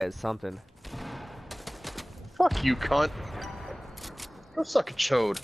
as something. Fuck you, cunt. Go suck a chode.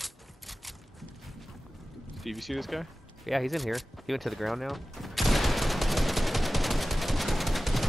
Steve, you see this guy? Yeah, he's in here. He went to the ground now.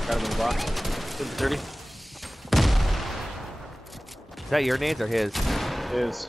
Got him in the box. In the 30. Is that your nades or his? Is.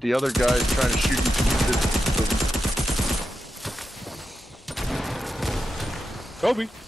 The other guy's trying to shoot you from the Kobe.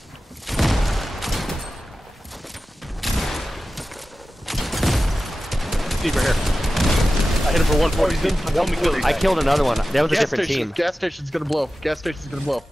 Steve, right here. I hit him for 140. Steve. Help me I killed another one. That was a Gas different station. team. Gas station's gonna blow. Gas station's gonna blow.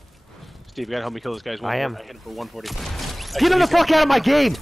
Steve, you gotta help me kill this guy's I am. I hit him for 140. Get him the fuck out of my game!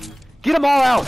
Get them all out!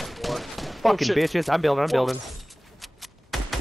Fucking shit. bitches. I'm building, I'm building.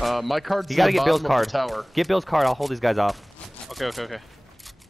Uh, my card's You gotta get Bill's card. tower. Get Bill's card, I'll hold these guys off. Okay, okay, okay.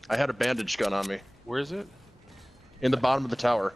I had a bandage gun on me. Where is it? In the bottom of the tower.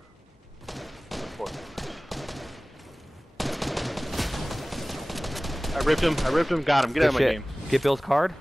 I ripped him. I ripped him. Got him. Get Good out of my game. Get Bill's card?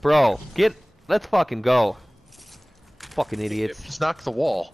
Bro, get. Let's fucking go. Fucking idiots. Just knock the wall.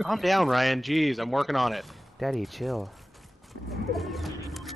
Calm down, Ryan. Jeez, I'm working on it. Daddy, chill.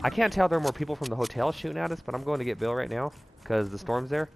I can't tell there are more people from the hotel shooting at us, but I'm going to get Bill right now because the storm's there.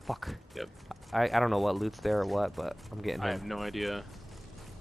Fuck. Yep. I, I don't know what loot's there or what, but I'm getting I have no idea.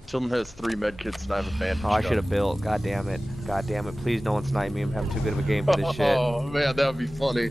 Tilden has three med kits and I have a bandage Oh, I should have built. God damn it. God damn it. Please no one snipe me. I'm having too good of a game for this shit. Oh man, that would be funny.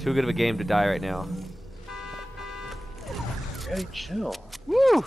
Too good of a game to die right now. Hey, chill. Woo!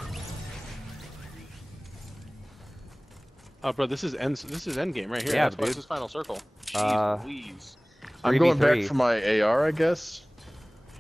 Oh, bro, this is end. This is end game right here. Yeah, That's dude. This is final circle. Jeez, Uh, please. I'm going back for my AR, I guess.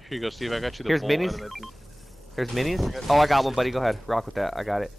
Here you go, Steve. I got you the Here's minis. animation. There's minis. Oh, I got one, buddy. Go ahead. Rock with that. I got it.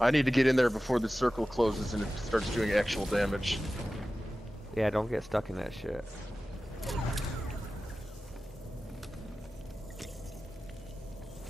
I need to get in there before the circle closes and it starts doing actual damage. Yeah, don't get stuck in that shit.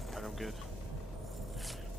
Alright, I'm good.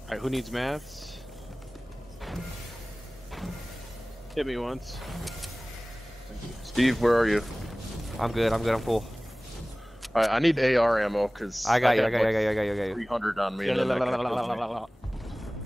Alright, who needs mats? Hit me once. Steve, where are you? I'm good. I'm good. I'm cool. Alright, I need AR ammo because I got you. I got you. I got you. I got you. I got you. 300 on me.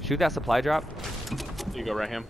Shoot that supply drop. Here you go, right Raham.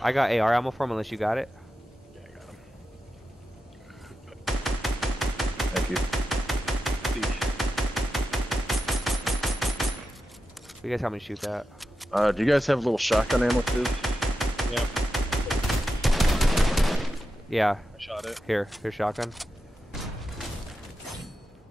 I got AR ammo for him unless you got it. Yeah, I got him. Thank you. Steve. You guys help me shoot that. Uh, do you guys have a little shotgun ammo too? Yeah, Yeah. I shot it. Here. Here's shotgun.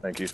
Thank you.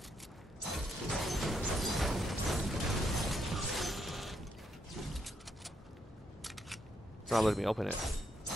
Not letting me open it. We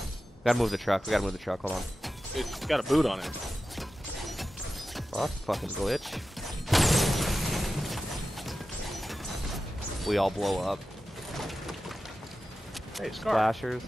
gotta move the truck. We gotta move the truck. Hold on. It's got a boot on it. Oh, that's a fucking glitch. We all blow up. Hey, Scar. Flashers.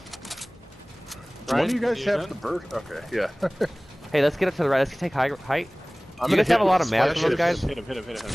One of you guys have done? the bird? Okay, yeah. Hey, let's get up to the right. Let's take high height. I'm You guys have a lot of mats from those guys? Hit him, hit him, hit him.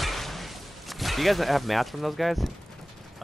Do you guys have mats from those guys?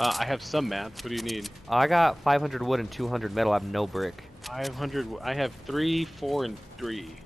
Uh, I have some mats. What do you need? I got 500 wood and 200 metal. I have no brick. 500. I have three, four, and three.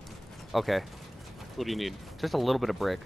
Okay, What do you need? just a little bit of brick.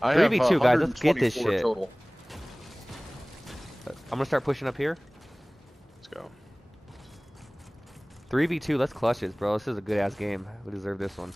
I have 3v2 guys, let's get this 124 shit. Total. I'm gonna start pushing up here. Let's go. 3v2, let's clutch this, bro. This is a good ass game. We deserve this one.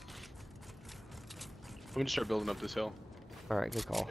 Let me just start building up this hill. Alright, good call.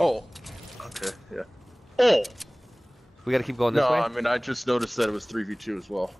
Oh. Okay, yeah. Oh! We gotta keep going this No, way? I mean I just noticed that it was 3v2 as well.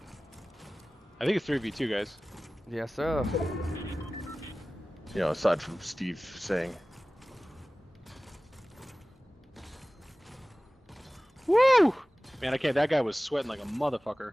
I think it's 3v2, guys. Yes, sir. You know, aside from Steve saying. Woo! Man, I can't. That guy was sweating like a motherfucker.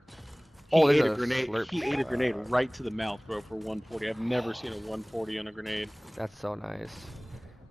Oh, he Oh, there's ate a, a grenade. slurp. He ate a grenade right to the mouth, bro, for 140. I've never seen a 140 on a grenade. That's so nice.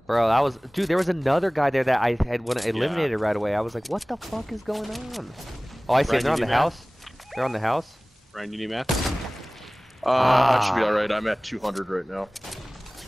Bro, that was... Dude, there was another guy there that I had when eliminated right away. I was like, what the fuck is going on? Oh, I see Ryan. They're on the need mats? house. They're on the house. Ryan, you need mats? Uh, that should be Ah. alright. I'm at 200 right now.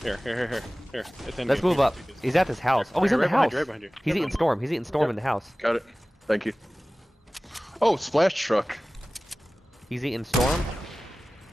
Here, here, here, here. Here. Let's move up. He's at this house. Oh, he's in Right the behind house. you, right behind you. He's Right eating Storm. He's eating Storm Yep. in the house. Got it. Thank you. Oh, splash truck. He's eating Storm.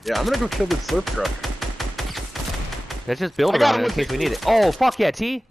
Yeah, I'm gonna go kill this slurp truck. Let's just build I got around it in case we need it. Oh, fuck yeah, T.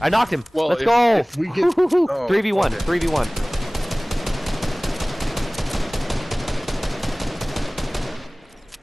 I knocked him. Well, Let's if- go. if we get- oh, 3v1. okay. 3v1.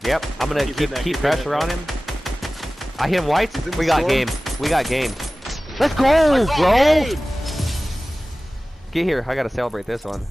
Yep, I'm gonna Keep keep that, keep keep pressure on him. I hit him whites. He's in the We got storm. game. We got game. Let's go, bro. Get here. I gotta celebrate this one.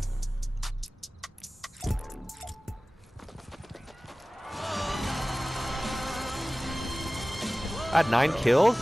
I had nine kills?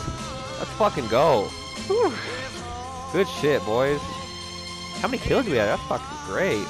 Let's fucking go. Whew. Good shit, boys. How many kills do we have? That's fucking great.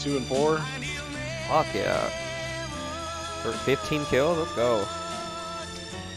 Two and four. Fuck yeah. For 15 kills? Let's go.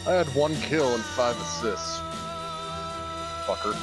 I had one kill and five assists. Fucker.